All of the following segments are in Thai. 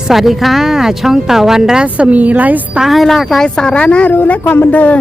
สวัสดีค่ะ ช่องต่อวันรัศมีไลฟ์สไตล์หลากหลายสาระน่ารู้และความบันเทิง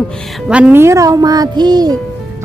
วันนี้เรามาที่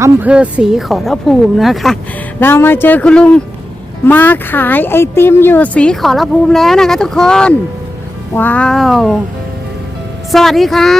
อำเภอศรีขอรภูมินะคะ เรามาเจอคุณลุงมาขายไอติมอยู่ศรีขอรภูมิแล้วนะคะทุกคน ว้าว สวัสดีค่ะ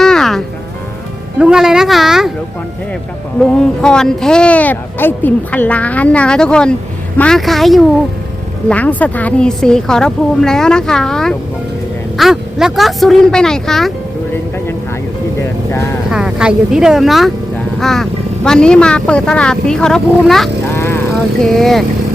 ลุงอะไรนะคะหลวงพรเทพครับผมลุงพรเทพ ไอติมพันล้านนะคะทุกคน มาขายอยู่ หลังสถานีสีขอรภูมิแล้วนะคะตรงวงเวียนอ้าวแล้วก็สุรินทร์ไปไหนคะสุรินทร์ก็ยังขายอยู่ที่เดิมจ้าค่ะขายอยู่ที่เดิมเนาะจ้าอ่าวันนี้มาเปิดตลาดสีขอรภูมิละจ้าโอเค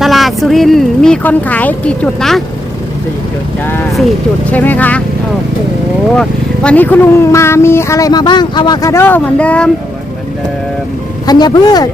ตลาดสุรินทร์มีคนขายกี่จุดนะสี่จุดจ้าสี่จุดใช่ไหมคะโอ้โหวันนี้คุณลุงมามีอะไรมาบ้างอะวาคาโดเหมือนเดิมเหมือนเดิมธัญพืช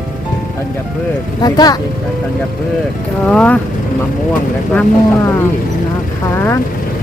ธัญพืชแล้วก็ ธัญพืชอ๋อ มะม่วงแล้วก็มะม่วสตรอเบองรี่นะคะ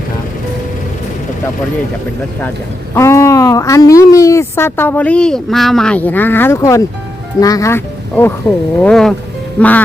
ครับสตรอเบอรี่จะเป็นรสชาติอย่างอ๋ออันนี้มีสตรอเบอรี่มาใหม่นะคะ ทุกคนนะคะ โอ้โห มา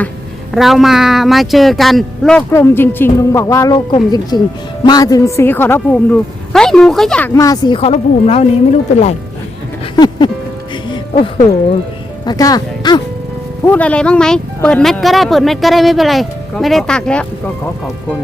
เรามามาเจอกันโลกกลมจริงๆลุงบอกว่าโลกกลมจริง ๆ มาถึงสีขอรภูมิดูเฮ้ยหนูก็อยากมาสีขอรภูมิแล้ววันนี้ไม่รู้เป็นไร โอ้โหแล้วก็เอ้า พูดอะไรบ้างไหม เปิดแมทก็ได้เปิดแมทก็ได้ไม่เป็นไรไม่ได้ตักแล้ว ก็ขอขอบคุณ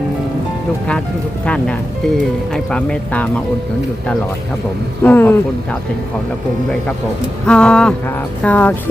ลูกค้าทุกๆท่านนะที่ให้ความเมตตามาอุดหนุนอยู่ตลอดครับผมขอขอบคุณชาวสิงห์ของระภูมิด้วยครับผมอ๋อขอบคุณครับ โอเค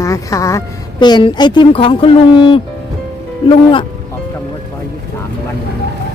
นะคะ เป็นไอติมของคุณลุงลุงอะออกจำ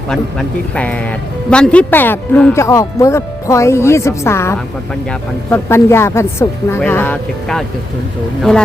วันวันที่แปดวันที่ 8 ลุงจะออกเวิร์กพอยยี่สิบสามคนปัญญาพันปดปัญญาพันสุขนะเวคะลาสิบเก้าจุดศูนย์ศูนย์เวลา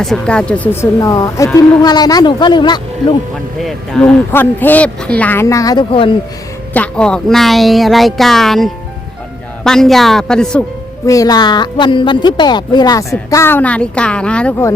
19.00นไอติมลุงอะไรนะ หนูก็ลืมละ ลุงวันเทศจ้าลุงพรเทพพันล้านนะคะ ทุกคนจะออกในรายการปัญญาปัญญาปันสุขเวลาวันวันที่ 8 เวลา 19 นาฬิกานะคะทุกคน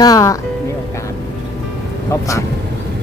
ก็มีโอกาสก็ฝาก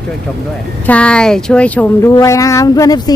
ช่วยชมด้วย ใช่ช่วยชมด้วยนะคะเพื่อนๆ FC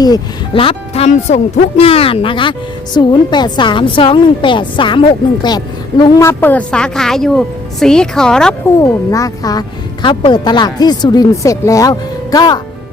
รับทำส่งทุกงานนะคะ 0832183618 ลุงมาเปิดสาขาอยู่สีขอรภูมินะคะ เขาเปิดตลาดที่สุรินทร์เสร็จแล้ว ก็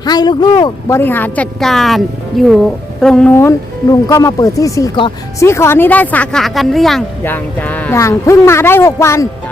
ให้ลูกๆบริหารจัดการอยู่ตรงนู้นลุงก็มาเปิดที่สีขอสีขอนี้ได้สาขากันหรือยัง ยังจ้า อย่างเพิ่งมาได้ 6 วัน จ้า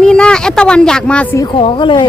มีหน้าเอตตะวันอยากมาสีขอก็เลย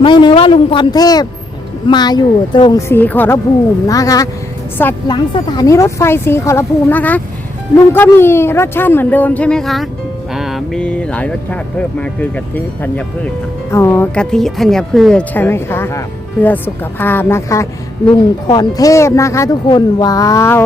ไม่นึกว่าลุงพรเทพมาอยู่ตรงสีขอรภูมินะคะ สัตว์หลังสถานีรถไฟสีขอรภูมินะคะ ลุงก็มีรสชาติเหมือนเดิมใช่ไหมคะอ่ามีหลายรสชาติเพิ่มมาคือกะทิธัญพืชครับ อ๋อกะทิธัญพืชใช่ไหมคะ เพื่อสุขภาพเพื่อสุขภาพนะคะ ลุงพรเทพนะคะ ทุกคนว้าว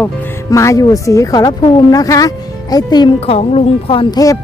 มาอยู่สีขอรภูมินะคะ ไอติมของลุงพรเทพ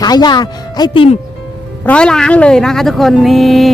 ฉายาไอติมร้อยล้านเลยนะคะทุกคนนี่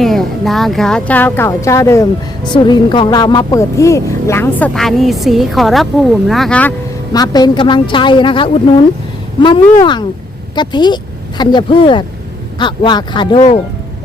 นะคะเจ้าเก่าเจ้าเดิมสุรินของเรามาเปิดที่หลังสถานีสีขอรภูมินะคะ มาเป็นกำลังใจนะคะ อุดหนุนมะม่วงกะทิธัญพืชอะวาคาโด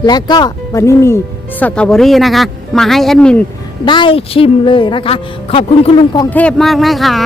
และก็วันนี้มีสตรอเบอรี่นะคะ มาให้แอดมินได้ชิมเลยนะคะ ขอบคุณคุณลุงพองเทพมากนะคะ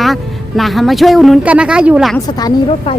นะคะมาช่วยอุดหนุนกันนะคะ อยู่หลังสถานีรถไฟ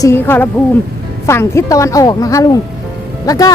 สีขอรภูมิ ฝั่งทิศตะวันออกนะคะลุง แล้วก็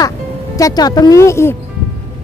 จะจอดตรงนี้อีก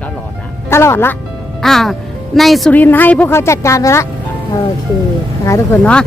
ตลอดนะตลอดละ อ่า ในสุรินทร์ให้พวกเขาจัดการไปละ โอเคนะคะทุกคนเนาะ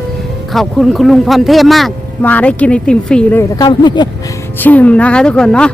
ขอบคุณคุณลุงพรเทพมาก มาได้กินไอติมฟรีเลยนะครับวันนี้ชิมนะคะทุกคนเนาะ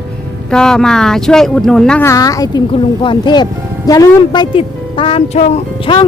ก็มาช่วยอุดหนุนนะคะ ไอติมคุณลุงพรเทพ อย่าลืมไปติดตามชมช่อง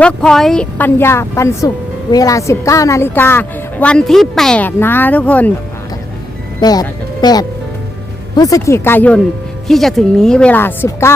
Workpoint ปัญญาปันสุข เวลา 19 นาฬิกาวันที่ 8 นะทุกคน 8 8พฤศจิกายนที่จะถึงนี้เวลา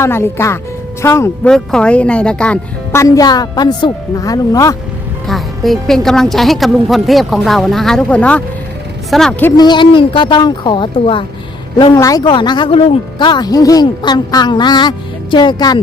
19 นาฬิกาช่อง Workpoint ในรายการปัญญาปันสุขนะคะลุงเนาะค่ะเป็นเป็นกำลังใจให้กับลุงพลเทพของเรานะคะ ทุกคนเนาะสำหรับคลิปนี้แอดมินก็ต้องขอตัวลงไลค์ก่อนนะคะคุณลุงก็เฮงๆปังๆนะคะเจอกัน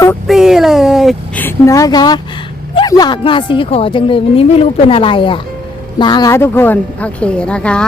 ทุกที่เลยนะคะ อยากมาสีขอจังเลยวันนี้ไม่รู้เป็นอะไรอะ นะคะทุกคนโอเคนะคะ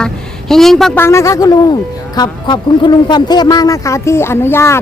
เฮงๆปังๆนะคะคุณลุงขอบขอบคุณคุณลุงพรเทพมากนะคะ ที่อนุญาต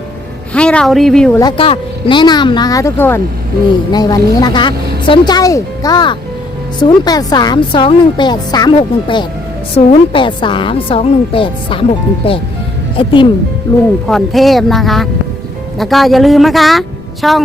ให้เรารีวิวและก็แนะนำนะคะทุกคนนี่ในวันนี้นะคะ สนใจก็ 0832183618 0832183618 ไอติมลุงพรเทพนะคะ แล้วก็อย่าลืมนะคะ ช่อง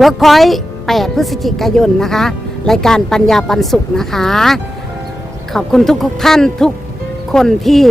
Workpoint 8พฤศจิกายนนะคะ รายการปัญญาปันสุขนะคะ ขอบคุณทุกทุกท่านทุกคนที่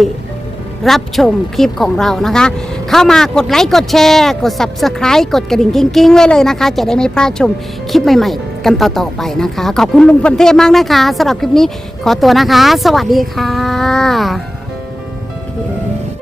รับชมคลิปของเรานะคะ เข้ามากดไลค์กดแชร์กด Subscribe กดกระดิ่งกิ้งๆ ไว้เลยนะคะ จะได้ไม่พลาดชมคลิปใหม่ๆ กันต่อๆไปนะคะ ขอบคุณลุงพันเทพมากนะคะสำหรับคลิปนี้ขอตัวนะคะ สวัสดีค่ะ